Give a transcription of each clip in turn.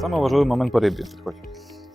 Саме важливий момент по рибі. Хоч.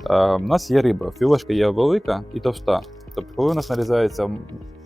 Е, у нас є риба, філешка є велика і товста. Тобто, коли у нас нарізається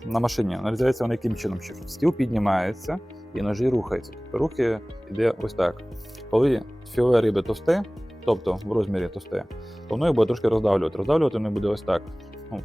на машині, нарізається вона яким чином? Що стіл піднімається і ножі рухаються. Тобто рухи йде ось так. Коли філе риби товсте, тобто в розмірі товсте, то воно буде трошки роздавлювати. Роздавлювати воно буде ось так. Ну,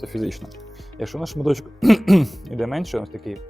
це фізично. Якщо наш шматочок йде менше, ось такий,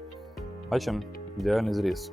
бачимо ідеальний зріз.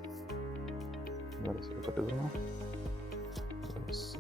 Зараз я так. Зараз.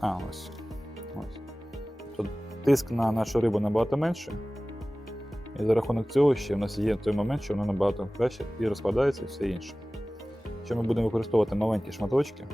А, ось. ось. Тобто тиск на нашу рибу набагато менший. І за рахунок цього ще в нас є той момент, що воно набагато краще і розкладається і все інше. Якщо ми будемо використовувати маленькі шматочки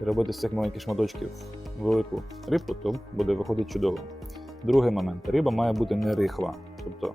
і робити з цих маленьких шматочків велику рибку, то буде виходити чудово. Другий момент. Риба має бути не рихла. Тобто,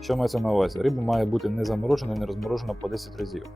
що мається на увазі? Риба має бути не заморожена і не розморожена по 10 разів.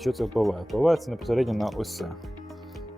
Що це впливає? Впливає це непосередньо на ось це.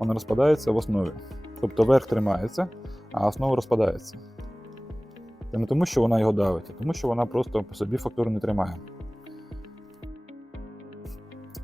Воно розпадається в основі. Тобто верх тримається, а основа розпадається. Це не тому, що вона його давить, а тому, що вона просто по собі фактуру не тримає.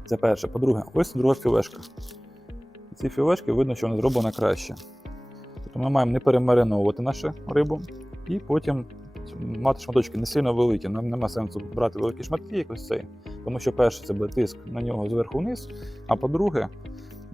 Це перше. По-друге, ось друга філешка. Ці філешки видно, що вона зроблена краще. Тобто ми маємо не перемариновувати нашу рибу і потім мати шматочки не сильно великі. Нам нема сенсу брати великі шматки, як ось цей. Тому що перше це буде тиск на нього зверху вниз, а по-друге,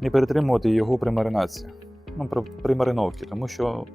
не перетримувати його при маринації. Ну, при, при мариновці, тому що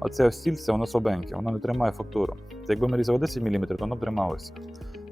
оце стільце, воно слабеньке, воно не тримає фактуру. Якби ми різали 10 мм, то воно б трималося.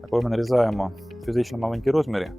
А коли ми нарізаємо фізично маленькі розміри,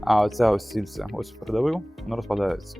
а оця ось стільце ось придавив, воно розпадається.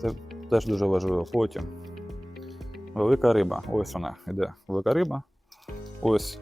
Це теж дуже важливо. Потім велика риба. Ось вона йде. Велика риба. Ось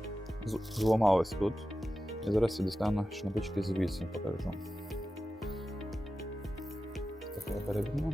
зламалась тут. І зараз я дістану шматочки звідси покажу. Я.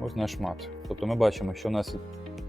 Ось наш шмат. Тобто ми бачимо, що у нас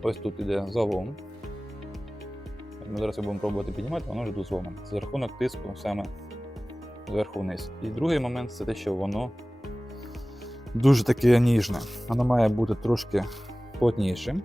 ось тут іде залом. Ми зараз будемо пробувати піднімати, воно вже. Це за рахунок тиску саме зверху вниз. І другий момент це те, що воно дуже таке ніжне. Воно має бути трошки плотнішим.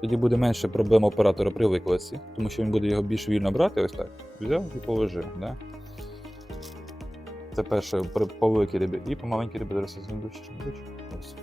Тоді буде менше проблем оператора при викладці, тому що він буде його більш вільно брати, ось так. Взяв і положив. Да? Це перше по великій рибі. І по маленькій рибі зараз знайду ще шматочок. Ось.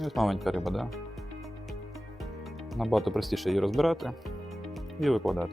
І ось маленька риба, да? Набагато простіше її розбирати і викладати.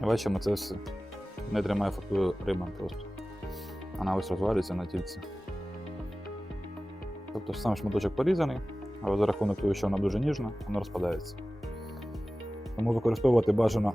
Бачимо, це все не тримає фактуру риба просто. Вона ось розвалюється на тільці. Тобто сам шматочок порізаний, але за рахунок того, що вона дуже ніжна, вона розпадається. Тому використовувати бажано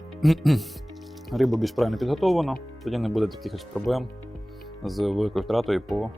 рибу більш правильно підготовлену, тоді не буде таких ось проблем з великою втратою по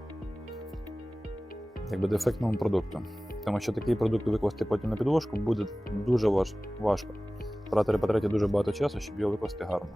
якби, дефектному продукту. Тому що такий продукт викласти потім на підложку буде дуже важ- важко. Оператори потратять дуже багато часу, щоб його викласти гарно.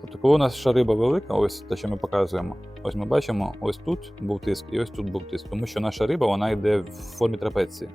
Тобто, коли у нас ще риба велика, ось те, що ми показуємо, ось ми бачимо, ось тут був тиск і ось тут був тиск, тому що наша риба вона йде в формі трапеції.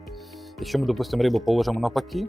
Якщо ми, допустимо, рибу положимо навпаки,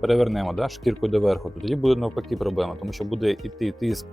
перевернемо да, шкіркою доверху, то тоді буде навпаки проблема, тому що буде йти тиск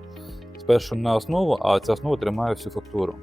спершу на основу, а ця основа тримає всю фактуру.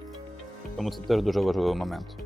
Тому це теж дуже важливий момент.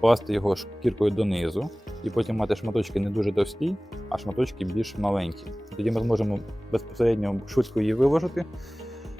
Класти його шкіркою донизу, і потім мати шматочки не дуже товсті, а шматочки більш маленькі. Тоді ми зможемо безпосередньо швидко її виложити.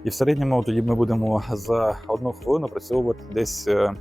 І в середньому тоді ми будемо за одну хвилину працьовувати десь е,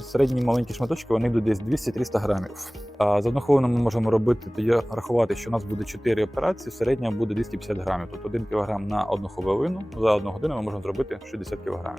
середні маленькі шматочки, вони йдуть десь 200-300 грамів. А за одну хвилину ми можемо робити, тоді рахувати, що у нас буде 4 операції, в середньому буде 250 грамів. Тобто 1 кг на одну хвилину, за одну годину ми можемо зробити 60 кг.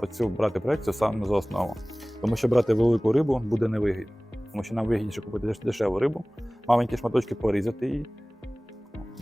Оцю брати проекцію саме за основу. Тому що брати велику рибу буде невигідно. Тому що нам вигідніше купити дешеву рибу, маленькі шматочки порізати її,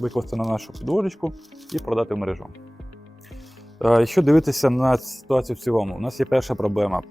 викласти на нашу підложечку і продати в мережу. Е, Якщо дивитися на ситуацію в цілому, у нас є перша проблема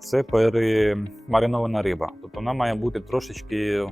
це перемаринована риба. Тобто вона має бути трошечки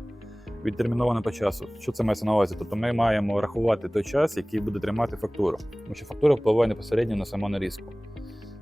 відтермінована по часу. Що це мається на увазі? Тобто ми маємо рахувати той час, який буде тримати фактуру. Тому що фактура впливає безпосередньо на саму нарізку.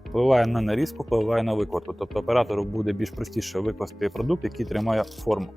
Впливає на нарізку, впливає на викладку. Тобто оператору буде більш простіше викласти продукт, який тримає форму.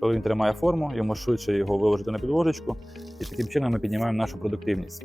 Коли він тримає форму, йому швидше його виложити на підложечку, і таким чином ми піднімаємо нашу продуктивність.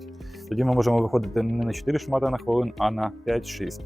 Тоді ми можемо виходити не на 4 шмати на хвилин, а на 5-6.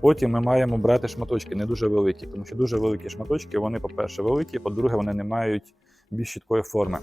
Потім ми маємо брати шматочки не дуже великі, тому що дуже великі шматочки, вони, по-перше, великі, по-друге, вони не мають більш чіткої форми.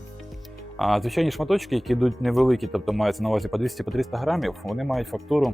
А звичайні шматочки, які йдуть невеликі, тобто маються на увазі по 200-300 грамів, вони мають фактуру.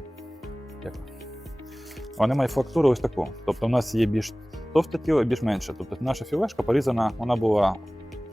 Вони мають фактуру ось таку. Тобто у нас є більш товсте тіло більш менше. Тобто наша філешка порізана, вона була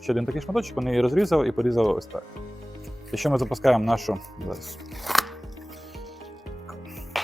ще один такий шматочок, вони її розрізали і порізали ось так. Якщо ми запускаємо нашу.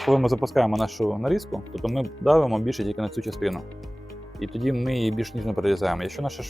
Коли ми запускаємо нашу нарізку, тобто ми давимо більше тільки на цю частину. І тоді ми її більш ніжно перерізаємо. Якщо наше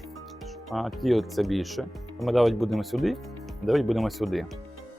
тіло це більше, то ми давити будемо сюди, давити будемо сюди.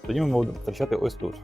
Тоді ми будемо втрачати ось тут.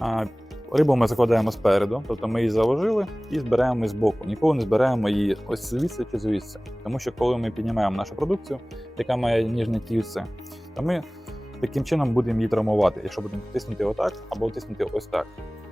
А, рибу ми закладаємо спереду, тобто ми її заложили і збираємо з боку. Ніколи не збираємо її ось звідси чи звідси. Тому що коли ми піднімаємо нашу продукцію, яка має ніжне тільце, то ми таким чином будемо її травмувати, якщо будемо тиснути отак або тиснути ось так.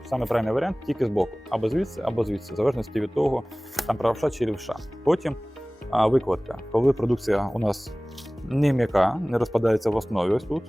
Саме правильний варіант тільки з боку, або звідси, або звідси, в залежності від того, там правша чи лівша. Потім а, викладка. Коли продукція у нас не м'яка, не розпадається в основі ось тут,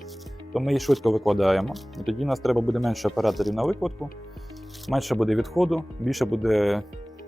то ми її швидко викладаємо. І тоді нас треба буде менше операторів на викладку, менше буде відходу, більше буде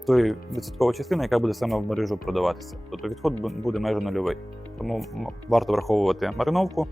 тої відсоткова частина, яка буде саме в мережу продаватися. Тобто відход буде майже нульовий. Тому варто враховувати мариновку,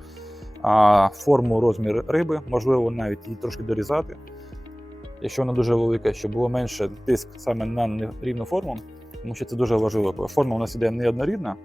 форму, розмір риби, можливо, навіть її трошки дорізати. Якщо вона дуже велика, щоб було менше тиск саме на нерівну форму, тому що це дуже важливо. Форма у нас іде неоднорідна,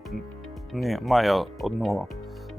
не має одного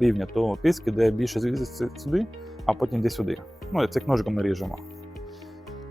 рівня, то тиск іде більше звідси сюди, а потім йде сюди. Ну, це ножиком ми ріжемо.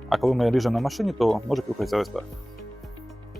А коли ми ріжемо на машині, то ножик рухається ось так.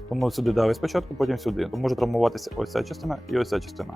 Тому сюди давить спочатку, потім сюди. То може травмуватися ось ця частина і ось ця частина.